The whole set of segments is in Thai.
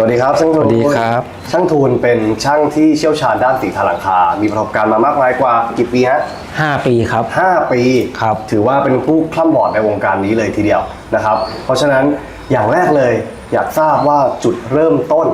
สวัสดีครับช่างทูนสวัสดีครับ ช่างทูนเป็นช่างที่เชี่ยวชาญด้านสีทาหลังคา มีประสบการณ์มามากมายกว่ากี่ปีฮะ5ปีครับห้าปีครับ ถือว่าเป็นผู้คล่ำบอดในวงการนี้เลยทีเดียวนะครับ เพราะฉะนั้นอย่างแรกเลยอยากทราบว่าจุดเริ่มต้น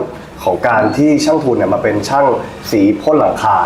ของการที่ช่างทูนเนี่ยมาเป็นช่างสีพ่นหลังคา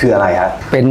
คืออะไรฮะ เป็น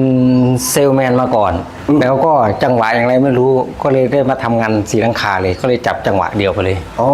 เซลแมนมาก่อน อืม แล้วก็จังหวะอย่างไรไม่รู้ก็เลยได้มาทำงานสีหลังคาเลยก็เลยจับจังหวะเดียวไปเลย อ๋อ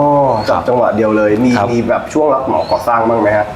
จับจังหวะเดียวเลยมีครับ มีแบบช่วงรับเหมาก่อสร้างบ้างไหมฮะ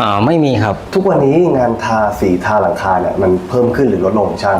อ่าไม่มีครับทุกวันนี้งานทาสีทาหลังคาเนี่ยมันเพิ่มขึ้นหรือลดลงช่าง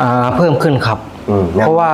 อ่าเพิ่มขึ้นครับ อืมเนี่ยเพราะว่า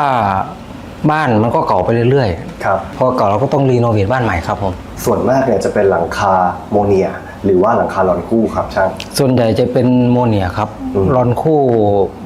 บ้านมันก็เก่าไปเรื่อยครับ ๆ พอเก่าเราก็ต้องรีโนเวทบ้านใหม่ครับผม ส่วนมากเนี่ยจะเป็นหลังคาโมเนีย หรือว่าหลังคาหลอนคู่ครับช่าง ส่วนใหญ่จะเป็นโมเนียครับอืม รอนคู่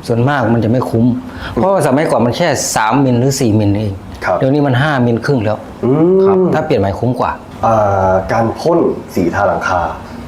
ส่วนมากมันจะไม่คุ้ม เพราะว่าสมัยก่อนมันแค่ 3 มิลหรือ 4 มิลเองครับเดี๋ยวนี้มัน 5 มิลครึ่งแล้วอืมครับถ้าเปลี่ยนใหม่คุ้มกว่า อ่าการพ่นสีทาหลังคา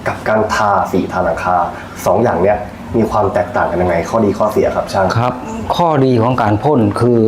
กับการทาสีทาหลังคาสองอย่างเนี้ยมีความแตกต่างกันยังไง ข้อดีข้อเสียครับช่าง ครับ ข้อดีของการพ่นคือ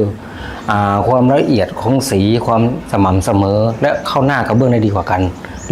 อาความละเอียดของสีความสม่ำเสมอ และเข้าหน้ากับเบื้องได้ดีกว่ากัน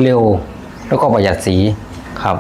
เร็ว แล้วก็ประหยัดสีครับ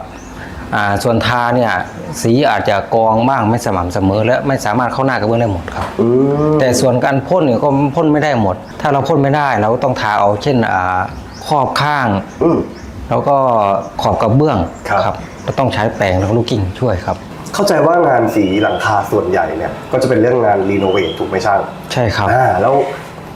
อ่าส่วนทาเนี่ยสีอาจจะกองบ้างไม่สม่ำเสมอ และไม่สามารถเข้าหน้ากับเบื้องได้หมดครับอืมแต่ส่วนการพ่นเนี่ยก็พ่นไม่ได้หมด ถ้าเราพ่นไม่ได้เราก็ต้องทาเอาเช่นอ่าขอบข้างอืมแล้วก็ขอบกระเบื้องครับเราต้องใช้แปรงแล้วก็ลูกกิ้งช่วยครับ เข้าใจว่างานสีหลังคาส่วนใหญ่เนี่ยก็จะเป็นเรื่องงานรีโนเวทถูกไหมช่างใช่ครับอ่าแล้ว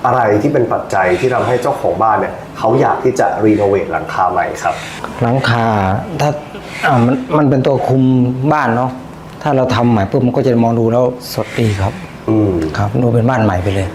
อะไรที่เป็นปัจจัยที่ทำให้เจ้าของบ้านเนี่ยเขาอยากที่จะรีโนเวทหลังคาใหม่ครับ หลังคาถ้าอ่ามันมันเป็นตัวคุมบ้านเนาะถ้าเราทำใหม่ปุ๊บมันก็จะมองดูแล้วสดดีครับ อืม ครับดูเป็นบ้านใหม่ไปเลย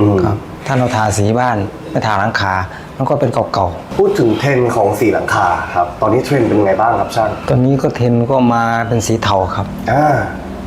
อืม ครับ ถ้าเราทาสีบ้านไม่ทาหลังคา มันก็เป็นเก่าพูดถึงเทรนด์ของสีหลังคาครับ ตอนนี้เทรนด์เป็นไงบ้างครับช่างๆตอนนี้ก็เทรนด์ก็มาเป็นสีเทาครับ อ่า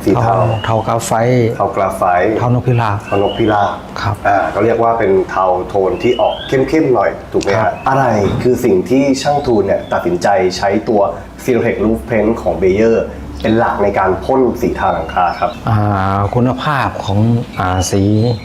สีเทาเทากาไฟเทากราไฟต์เทานกพิราบ เทานกพิราบครับอ่าก็เรียกว่าเป็นเทาโทนที่ออกเข้มๆหน่อยถูกไหมครัฮะบ อะไรคือสิ่งที่ช่างทูนเนี่ยตัดสินใจใช้ตัว s i l t e c Roof Paint ของเบเยอร์เป็นหลักในการพ่นสีทาหลังคาครับ อ่าคุณภาพของอ่าสี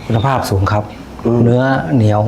คุณภาพสูงครับ อืม เนื้อเหนียว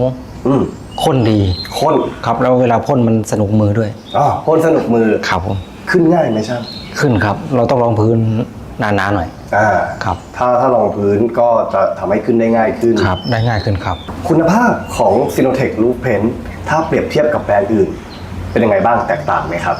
อืมข้นดีข้นครับแล้วเวลาพ่นมันสนุกมือด้วยอ๋อพ่นสนุกมือ ครับผมขึ้นง่ายไหมช่าง ขึ้นครับ เราต้องรองพื้น หนานๆหน่อย อ่าครับ ถ้าถ้าลองพื้นก็จะทำให้ขึ้นได้ง่ายขึ้น ครับ ได้ง่ายขึ้นครับ คุณภาพของ s i n o t e c Roof Paint ถ้าเปรียบเทียบกับแบรนด์อื่น เป็นยังไงบ้างแตกต่างไหมครับ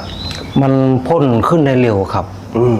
มันพ่นขึ้นได้เร็วครับ อืม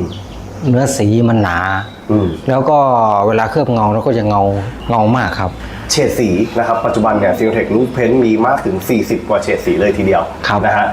เนื้อสีมันหนา อืมแล้วก็เวลาเคลือบเงาแล้วก็จะเงาเงามากครับ เฉดสีนะครับ ปัจจุบันเนี่ย s i n o t e c Roof Paint มีมากถึง 40 กว่าเฉดสีเลยทีเดียวครับ นะฮะ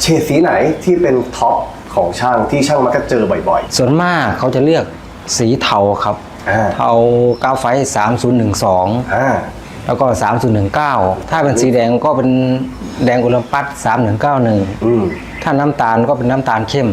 เฉดสีไหนที่เป็นท็อป ของช่างที่ช่างมักจะเจอบ่อยส่วนมากเขาจะเรียกสีเทาครับอ่าเทากาไฟ3012ๆอ่าแล้วก็ 3019 ถ้าเป็นสีแดงก็เป็นแดงอุลมปัส3191 อืม ถ้าน้ำตาลก็เป็นน้ำตาลเข้ม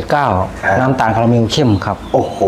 3579 น้ำตาลคาราเมลเข้มครับ โอ้โห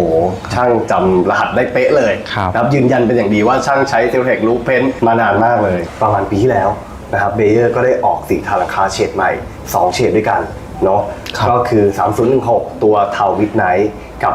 ช่างจำรหัสได้เป๊ะเลยครับ นะยืนยันเป็นอย่างดีว่าช่างใช้ s i n o t e c Roof Paint มานานมากเลย ประมาณปีที่แล้วนะครับเบเยอร์ก็ได้ออกสีทาราคาเฉดใหม่ 2 เฉดด้วยกัน เนาะครับก็คือ 3016 ตัวเทาวิดไนท์กับ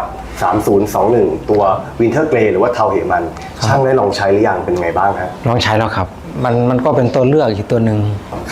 3021 ตัววินเทอร์เกรย์หรือว่าเทาเหมัน ช่างได้ลองใช้หรือยังเป็นไงบ้างฮะลองใช้แล้วครับ มันมันก็เป็นตัวเลือกอีกตัวหนึ่ง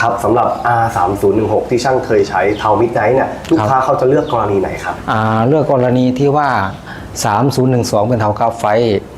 ครับสำหรับ R3016 ที่ช่างเคยใช้เทามิดไนท์เนี่ยลูกค้าเขาจะเลือกกรณีไหนครับอ่าเลือกกรณีที่ว่า 3012 เป็นเทากาไฟ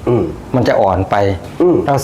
อืมมันจะอ่อนไปอืมแล้ว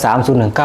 3019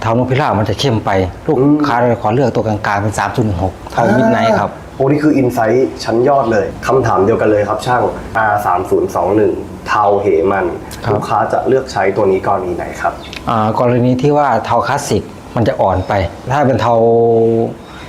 เทานกพิราบมันจะเข้มไป ลูกอืมค้าเลยขอเลือกตัวกลางๆเป็น 3016 เทามิดไนท์ครับโอ้นี่คืออินไซต์ชั้นยอดเลยคำถามเดียวกันเลยครับช่าง R3021 เทาเหมันครับ ลูกค้าจะเลือกใช้ตัวนี้กรณีไหนครับ อ่ากรณีที่ว่าเทาคลาสสิกมันจะอ่อนไป ถ้าเป็นเทา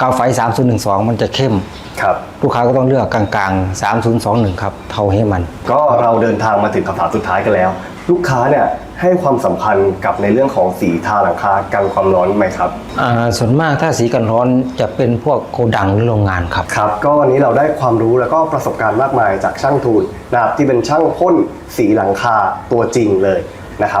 กาไฟ 3012 มันจะเข้ม ครับ ลูกค้าก็ต้องเลือกกลางๆ 3021 ครับ เทาให้มัน ก็เราเดินทางมาถึงคำถามสุดท้ายกันแล้ว ลูกค้าเนี่ยให้ความสำคัญกับในเรื่องของสีทาหลังคากันความร้อนไหมครับ อ่าส่วนมากถ้าสีกันร้อนจะเป็นพวกโกดังหรือโรงงานครับ ครับ ก็วันนี้เราได้ความรู้แล้วก็ประสบการณ์มากมายจากช่างทูนนะครับที่เป็นช่างพ่นสีหลังคาตัวจริงเลย นะครั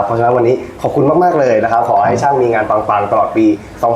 บเพราะฉะนั้นวันนี้ขอบคุณมากๆเลยนะครับ ขอให้ช่างมีงานปังๆตลอดปี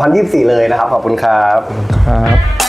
2024 เลยนะครับ ขอบคุณครับ ครับ